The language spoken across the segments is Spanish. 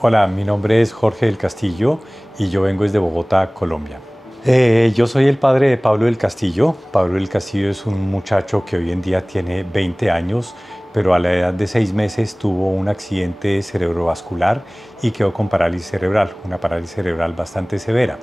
Hola, mi nombre es Jorge del Castillo y yo vengo desde Bogotá, Colombia. Eh, yo soy el padre de Pablo del Castillo. Pablo del Castillo es un muchacho que hoy en día tiene 20 años, pero a la edad de 6 meses tuvo un accidente cerebrovascular y quedó con parálisis cerebral, una parálisis cerebral bastante severa.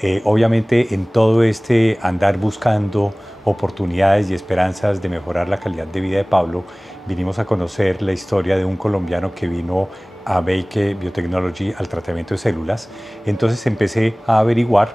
Eh, obviamente en todo este andar buscando oportunidades y esperanzas de mejorar la calidad de vida de Pablo, vinimos a conocer la historia de un colombiano que vino a Baker Biotechnology al tratamiento de células. Entonces empecé a averiguar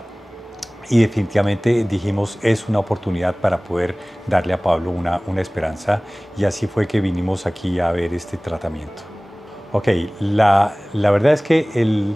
y definitivamente dijimos es una oportunidad para poder darle a Pablo una, una esperanza y así fue que vinimos aquí a ver este tratamiento. Ok, la, la verdad es que el,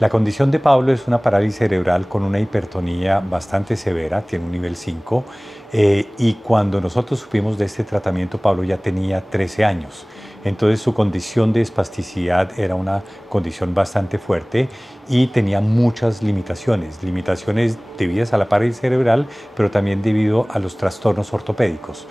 la condición de Pablo es una parálisis cerebral con una hipertonía bastante severa, tiene un nivel 5, eh, y cuando nosotros supimos de este tratamiento, Pablo ya tenía 13 años. Entonces su condición de espasticidad era una condición bastante fuerte y tenía muchas limitaciones, limitaciones debidas a la parálisis cerebral, pero también debido a los trastornos ortopédicos.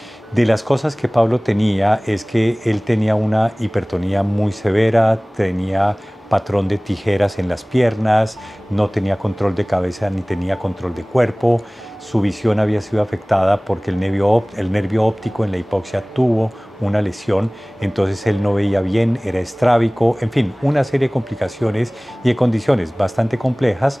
De las cosas que Pablo tenía es que él tenía una hipertonía muy severa, tenía patrón de tijeras en las piernas, no tenía control de cabeza ni tenía control de cuerpo, su visión había sido afectada porque el nervio óptico en la hipoxia tuvo una lesión, entonces él no veía bien, era estrábico, en fin, una serie de complicaciones y de condiciones bastante complejas,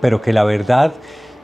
pero que la verdad,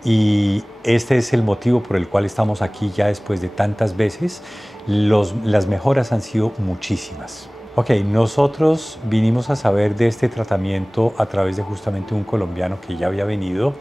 y este es el motivo por el cual estamos aquí ya después de tantas veces, las mejoras han sido muchísimas. Ok, nosotros vinimos a saber de este tratamiento a través de justamente un colombiano que ya había venido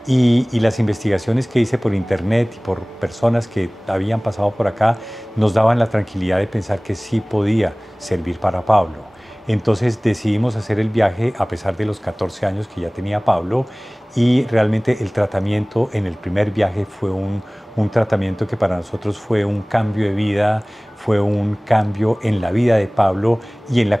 y, las investigaciones que hice por internet y por personas que habían pasado por acá nos daban la tranquilidad de pensar que sí podía servir para Pablo. Entonces decidimos hacer el viaje a pesar de los 14 años que ya tenía Pablo y realmente el tratamiento en el primer viaje fue un, un tratamiento que para nosotros fue un cambio de vida, fue un cambio en la vida de Pablo y en la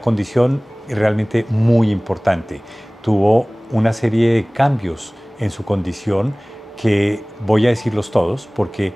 condición realmente muy importante. Tuvo una serie de cambios en su condición que voy a decirlos todos porque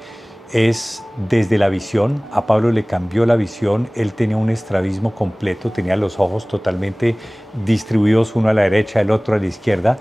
es desde la visión, a Pablo le cambió la visión, él tenía un estrabismo completo, tenía los ojos totalmente distribuidos uno a la derecha, el otro a la izquierda,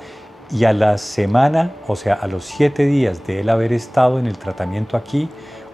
y a la semana, o sea, a los siete días de él haber estado en el tratamiento aquí,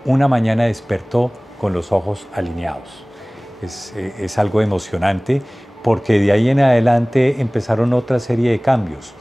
una mañana despertó con los ojos alineados. Es, eh, es algo emocionante porque de ahí en adelante empezaron otra serie de cambios.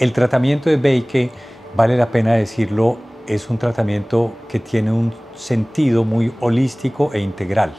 El tratamiento de Beike, vale la pena decirlo, es un tratamiento que tiene un sentido muy holístico e integral.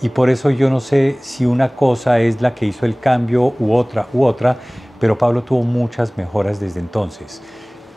Y por eso yo no sé si una cosa es la que hizo el cambio u otra u otra, pero Pablo tuvo muchas mejoras desde entonces.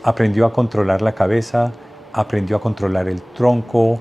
Aprendió a controlar la cabeza, aprendió a controlar el tronco,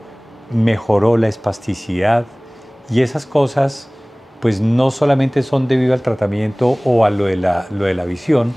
mejoró la espasticidad y esas cosas pues no solamente son debido al tratamiento o a lo de la, lo de la visión,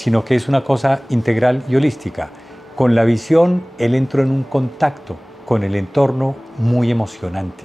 sino que es una cosa integral y holística. Con la visión él entró en un contacto con el entorno muy emocionante.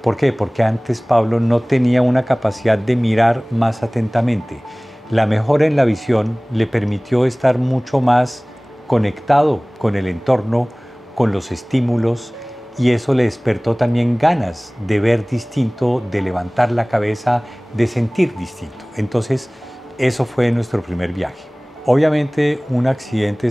¿Por qué? Porque antes Pablo no tenía una capacidad de mirar más atentamente. La mejora en la visión le permitió estar mucho más conectado con el entorno, con los estímulos, y eso le despertó también ganas de ver distinto, de levantar la cabeza, de sentir distinto. Entonces, eso fue nuestro primer viaje. Obviamente, un accidente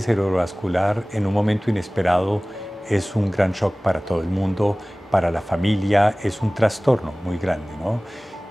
cerebrovascular en un momento inesperado es un gran shock para todo el mundo, para la familia, es un trastorno muy grande. ¿no?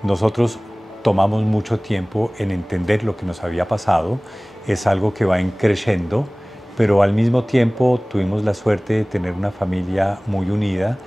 Nosotros tomamos mucho tiempo en entender lo que nos había pasado, es algo que va creciendo, pero al mismo tiempo tuvimos la suerte de tener una familia muy unida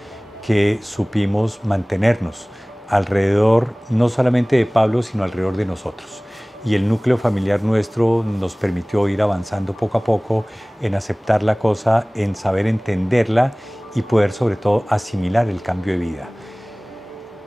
que supimos mantenernos alrededor no solamente de Pablo, sino alrededor de nosotros. Y el núcleo familiar nuestro nos permitió ir avanzando poco a poco en aceptar la cosa, en saber entenderla y poder sobre todo asimilar el cambio de vida.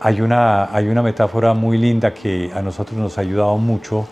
Hay una, hay una metáfora muy linda que a nosotros nos ha ayudado mucho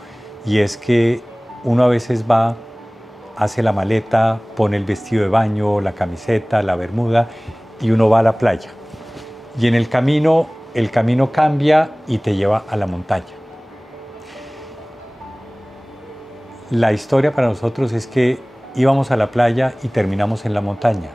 y es que uno a veces va, hace la maleta, pone el vestido de baño, la camiseta, la bermuda y uno va a la playa. Y en el camino, el camino cambia y te lleva a la montaña. La historia para nosotros es que íbamos a la playa y terminamos en la montaña.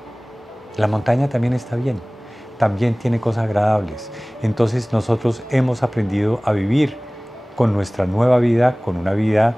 La montaña también está bien también tiene cosas agradables. Entonces nosotros hemos aprendido a vivir con nuestra nueva vida, con una vida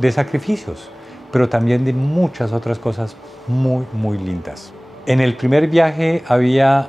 de sacrificios, pero también de muchas otras cosas muy, muy lindas. En el primer viaje había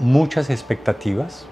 muchas expectativas,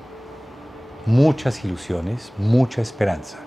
muchas ilusiones, mucha esperanza.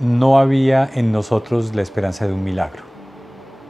No había en nosotros la esperanza de un milagro,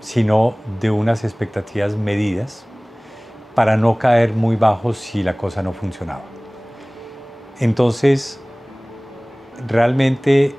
sino de unas expectativas medidas para no caer muy bajo si la cosa no funcionaba. Entonces, realmente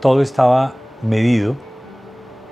todo estaba medido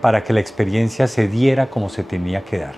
para que la experiencia se diera como se tenía que dar.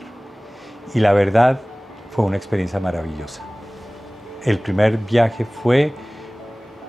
Y la verdad fue una experiencia maravillosa. El primer viaje fue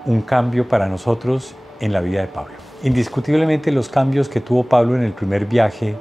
un cambio para nosotros en la vida de Pablo. Indiscutiblemente los cambios que tuvo Pablo en el primer viaje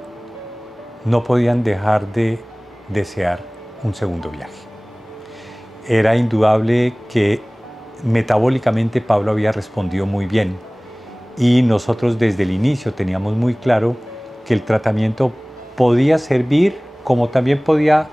no podían dejar de desear un segundo viaje. Era indudable que metabólicamente Pablo había respondido muy bien y nosotros desde el inicio teníamos muy claro que el tratamiento podía servir como también podía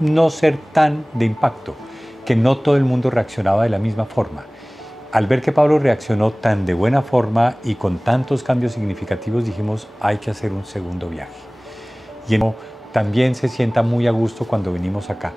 no ser tan de impacto, que no todo el mundo reaccionaba de la misma forma. Al ver que Pablo reaccionó tan de buena forma y con tantos cambios significativos, dijimos, hay que hacer un segundo viaje. Y también se sienta muy a gusto cuando venimos acá.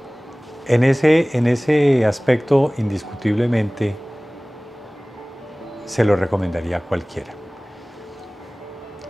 En ese, en ese aspecto, indiscutiblemente, se lo recomendaría a cualquiera.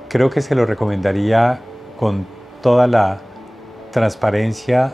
Creo que se lo recomendaría con toda la transparencia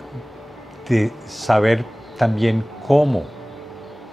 de saber también cómo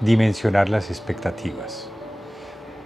dimensionar las expectativas,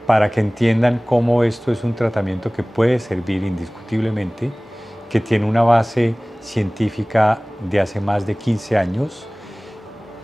para que entiendan cómo esto es un tratamiento que puede servir indiscutiblemente, que tiene una base científica de hace más de 15 años.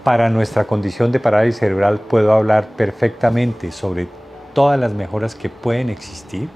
Para nuestra condición de parálisis cerebral puedo hablar perfectamente sobre todas las mejoras que pueden existir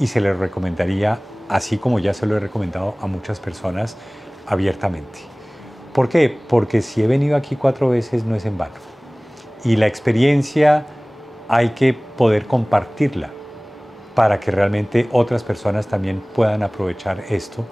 y se les recomendaría, así como ya se lo he recomendado a muchas personas, abiertamente. ¿Por qué? Porque si he venido aquí cuatro veces no es en vano. Y la experiencia hay que poder compartirla para que realmente otras personas también puedan aprovechar esto.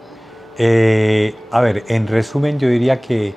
Eh, a ver, en resumen yo diría que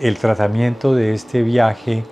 el tratamiento de este viaje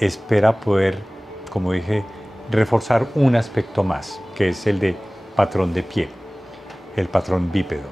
espera poder, como dije, reforzar un aspecto más, que es el de patrón de pie, el patrón bípedo.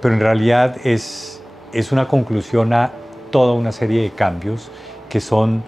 Pero en realidad es, es una conclusión a toda una serie de cambios que son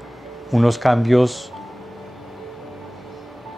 unos cambios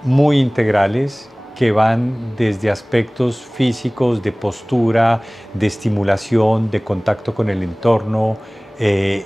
muy integrales que van desde aspectos físicos, de postura, de estimulación, de contacto con el entorno. Eh,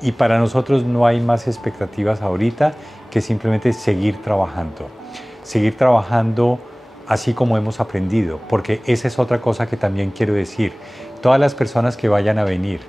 y para nosotros no hay más expectativas ahorita que simplemente seguir trabajando. Seguir trabajando así como hemos aprendido, porque esa es otra cosa que también quiero decir. Todas las personas que vayan a venir,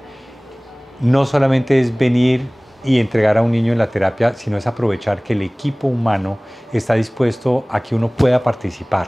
no solamente es venir y entregar a un niño en la terapia, sino es aprovechar que el equipo humano está dispuesto a que uno pueda participar.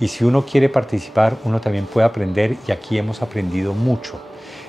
Y si uno quiere participar, uno también puede aprender y aquí hemos aprendido mucho.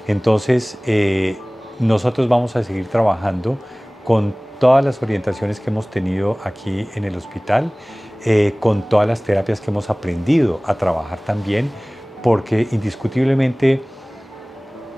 Entonces, eh, nosotros vamos a seguir trabajando con todas las orientaciones que hemos tenido aquí en el hospital, eh, con todas las terapias que hemos aprendido a trabajar también, porque indiscutiblemente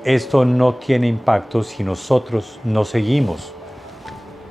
esto no tiene impacto si nosotros no seguimos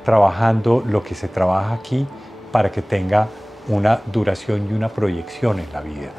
trabajando lo que se trabaja aquí para que tenga una duración y una proyección en la vida.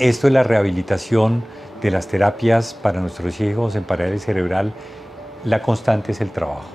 Esto es la rehabilitación de las terapias para nuestros hijos en parálisis cerebral. La constante es el trabajo.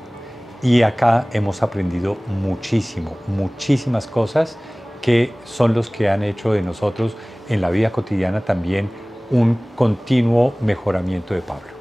Y acá hemos aprendido muchísimo, muchísimas cosas que son los que han hecho de nosotros en la vida cotidiana también un continuo mejoramiento de Pablo.